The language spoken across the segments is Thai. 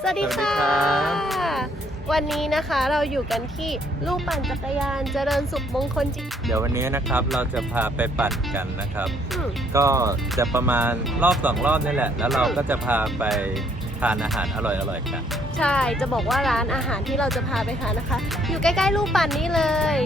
สวัสดีค่ะสวัสดีครับวันนี้นะคะเราอยู่กันที่ลูกปั่นจักรยานเจริญสุขมงคลจิต เดี๋ยววันนี้นะครับเราจะพาไปปั่นกันนะครับ อืม ก็จะประมาณรอบสองรอบนี่แหละ แล้วเราก็จะพาไปทานอาหารอร่อยๆกันใช่จะบอกว่าร้านอาหารที่เราจะพาไปทานนะคะ อยู่ใกล้ๆลูกปั่นนี้เลย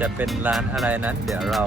จะเป็นร้านอะไรนั้น เดี๋ยวเรา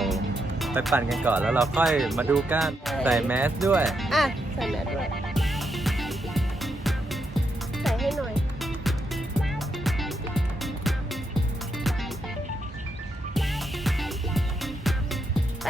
ไปปั่นกันก่อนแล้วเราค่อยมาดูกันใส่แมสด้วย อะใส่แมสด้วย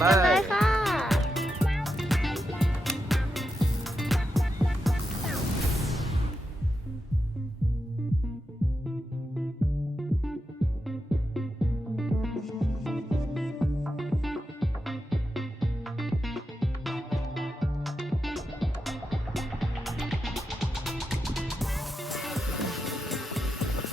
ไปกันเลยค่ะ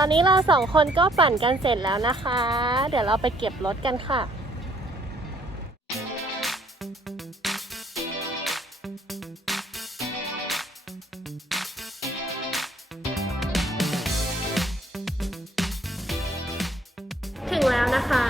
ตอนนี้เราสองคนก็ปั่นกันเสร็จแล้วนะคะ เดี๋ยวเราไปเก็บรถกันค่ะถึงแล้วนะคะ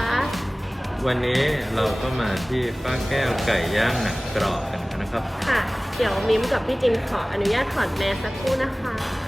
วันนี้เราก็มาที่ป้าแก้วไก่ย่างหนักกรอบกันนะครับ ค่ะ เดี๋ยวมิมกับพี่จิมขออนุญาตถอดแมสสักครู่นะคะพ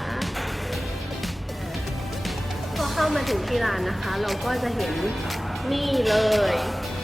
อเข้ามาถึงที่ร้านนะคะ เราก็จะเห็นนี่เลย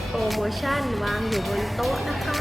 โปรโมชั่นวางอยู่บนโต๊ะนะคะ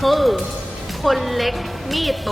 คือคนเล็กมีดโต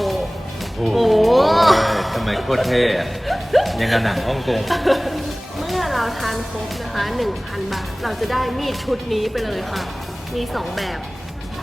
โอ้โหโอ้ทำไมโคตรเท่อะยังกับหนังฮ่องกง เมื่อเราทานครบนะคะ 1,000 บาท เราจะได้มีดชุดนี้ไปเลยค่ะ มี 2 แบบ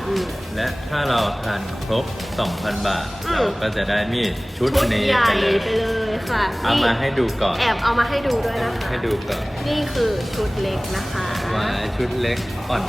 อืม และถ้าเราทานครบ 2,000 บาท อืม เราก็จะได้มีดชุดชุดนี้ใหญ่ไปเลย ไปเลย ค่ะเอามานี่ให้ดูก่อนแอบเอามาให้ดูด้วยนะคะ ให้ดูก่อนนี่คือชุดเล็กนะคะวายชุดเล็กอ่อน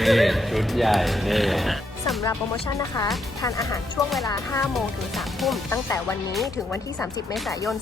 นี่ชุดใหญ่นี่สำหรับโปรโมชั่นนะคะ ทานอาหารช่วงเวลา 5 โมงถึง 3 ทุ่ม ตั้งแต่วันนี้ถึงวันที่ 30 เมษายน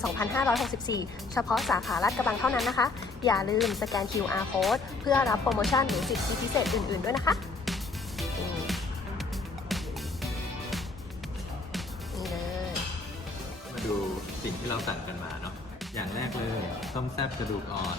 2564 เฉพาะสาขาลาดกระบังเท่านั้นนะคะ อย่าลืมสแกน QR code เพื่อรับโปรโมชั่นหรือสิทธิพิเศษอื่น ๆ ด้วยนะคะ สิ่งที่เราสั่งกันมาเนาะอย่างแรกเลยต้มแซ่บกระดูกอ่อน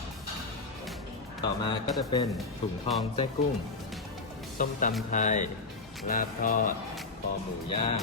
ต่อมาก็จะเป็นถุงทองไส้กุ้ง ส้มตำไทย ลาบทอดคอหมูย่าง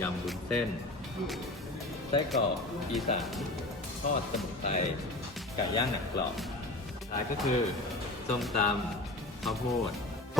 ยำบุญเส้นไส้กรอกอีสานทอดสมุนไพรไก่ย่างหนักกรอบสุดท้ายก็คือส้มตำข้าวโพด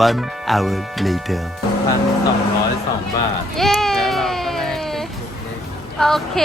One hour later. พันสองร้อยสองบาท เย้ แล้วเราก็แลกเป็นถุงเล็ก โอเค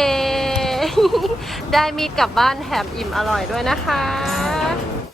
ได้มีดกลับบ้านแถมอิ่มอร่อยด้วยนะคะ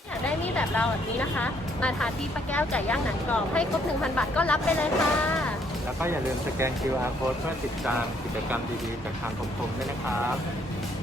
อยากได้มีดแบบเราแบบนี้นะคะ มาทานที่ป้าแก้วไก่ย่างหนังกรอบให้ครบ 1,000 บาทก็รับไปเลยค่ะ แล้วก็อย่าลืมสแกน QR code เพื่อติดตามกิจกรรมดีๆจากทางคมๆด้วยนะครับ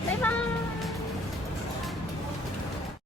บ๊ายบาย